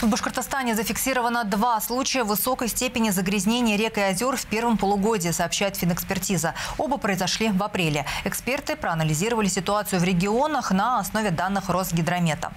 В Башкортостане зафиксировано два случая высокой степени загрязнения рек и озер в первом полугодии, сообщает финэкспертиза. Оба произошли в апреле. Эксперты проанализировали ситуацию в регионах на основе данных Росгидромета.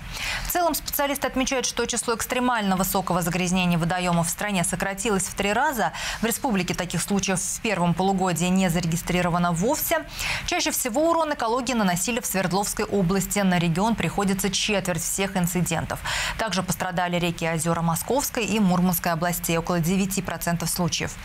В целом специалисты отмечают, что число экстремально высокого загрязнения водоемов в стране сократилось в три раза. В республике таких случаев в первом полугодии не зарегистрировано вовсе. Чаще всего урон экологии наносили в Свердловской области. На регион приходится четверть всех инцидентов. Также пострадали реки реки озера Московской и Мурманской областей, около 9% случаев.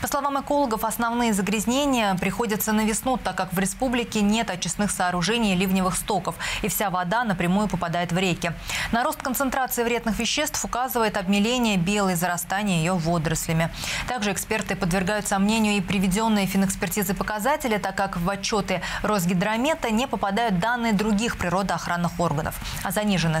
По словам экологов, основные загрязнения приходятся на весну, так как в республике нет очистных сооружений ливневых стоков, и вся вода напрямую попадает в реки. На рост концентрации вредных веществ указывает обмеление белой зарастания ее водорослями. Также эксперты подвергают сомнению и приведенные финэкспертизы показатели, так как в отчеты Росгидромета не попадают данные других природоохранных органов. А заниженная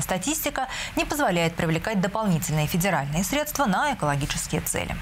статистика не позволяет привлекать дополнительные дополнительные федеральные средства на экологические цели.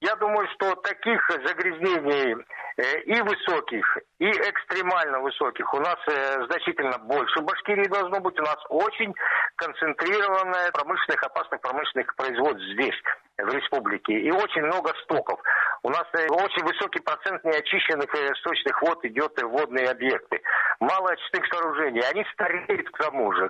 Я думаю, что таких загрязнений э, и высоких, и экстремально высоких у нас э, значительно больше Башкирии должно быть. У нас очень концентрированное промышленных, опасных промышленных производств здесь, в республике. И очень много стоков. У нас э, очень высокий процент неочищенных сточных вод идет в водные объекты. Мало очистных сооружений. Они стареют к тому же.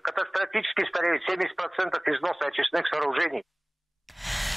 Катастрофически стареют. 70% износа очистных сооружений.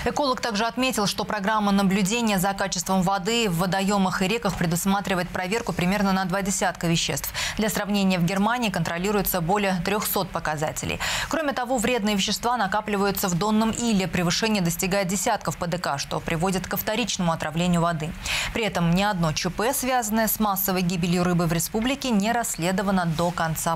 Эколог также отметил, что программа наблюдения за качеством воды в водоемах и реках предусматривает проверку примерно на два десятка веществ. Для сравнения, в Германии контролируется более 300 показателей. Кроме того, вредные вещества накапливаются в Донном Иле. Превышение достигает десятков ПДК, что приводит ко вторичному отравлению воды. При этом ни одно ЧП, связанное с массовой гибелью рыбы в республике, не расследовано до конца,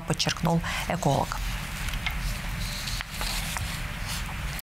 подчеркнул эколог.